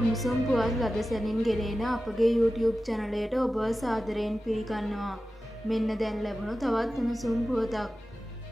උණුසුම් පුවත් ලද සැනින් ගෙනෙන අපගේ YouTube චැනලයට ඔබව සාදරයෙන් පිළිගන්නවා. මෙන්න දැන් ලැබුණු තවත් උණුසුම් පුවතක්.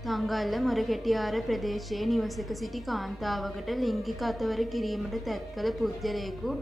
තංගල්ල මොරකෙටියාර ප්‍රදේශයේ නිවසක සිටි කාන්තාවකට ලිංගික අතවර කිරීමට තැත් කළ පුද්ගලයෙකු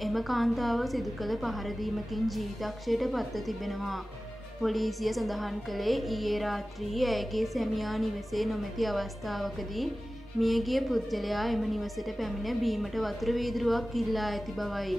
එම කාන්තාව සිදු කළ පහරදීමකින් ජීවිතක්ෂයට පත්ව තිබෙනවා. පොලිසිය සඳහන් කළේ ඊයේ රාත්‍රී ඇයගේ සැමියා නිවසේ නොමැති අවස්ථාවකදී මියගිය පුද්ගලයා එම නිවසට පැමිණ බීමට වතුර වීදුරුවක් ඉල්ලා ඇති බවයි.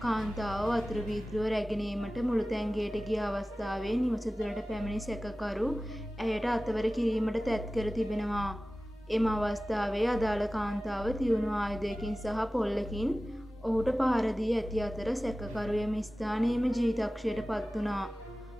කාන්තාව වතුර වීදුරුව රැගෙන ඒමට මුළුතැන්ගේට ගිය අවස්ථාවේ නිවස තුළට පැමිණි සැකකරු ඇයට අතවර කිරීමට තැත් කර තිබෙනවා. එම අවස්ථාවේ අදාළ කාන්තාව තියුණු ආයුධයකින් සහ පොල්ලකින් ඔහුට පහර දී ඇති අතර සැකකරු එම ස්ථානයේම ජීවිතක්ෂයට පත් වුණා.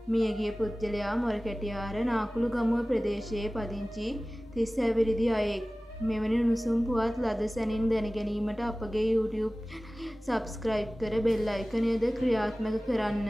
මියගිය පුද්ගලයා මොරකැටියාර නාකුළු ගමුව ප්‍රදේශයේ පදිංචි තිස් හැවිරිදි අයෙක්. මෙවැනි උණුසුම් පුවත් ලද සැනින් දැනගැනීමට අපගේ YouTube චැනලය සබ්ස්ක්‍රයිබ් කර බෙල් අයිකනයද ක්‍රියාත්මක කරන්න.